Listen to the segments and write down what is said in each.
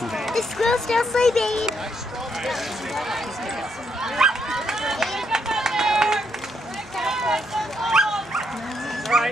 The squirrel's still sleeping.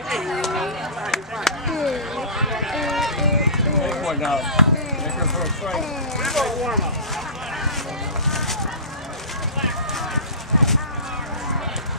Hey. Make throw straight. We're up.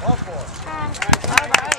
All four. All right.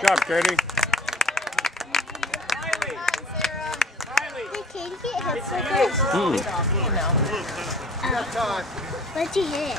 Good job, Katie. Did Katie get hit so good? Hmm. Where'd you hit?